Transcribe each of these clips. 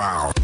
Wow.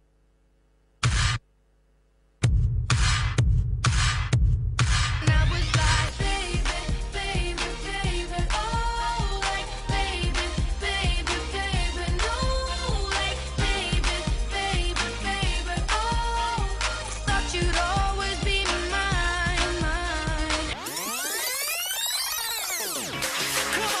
Come on.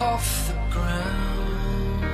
Off the ground.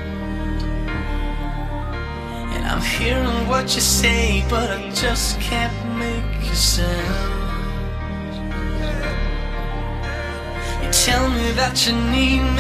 And I'm hearing what you say, but I just can't make a sound. You tell me that you need me,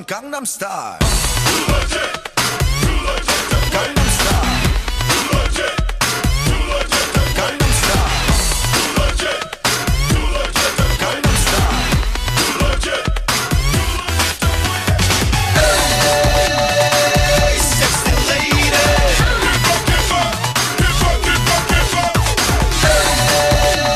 Gangnam Style.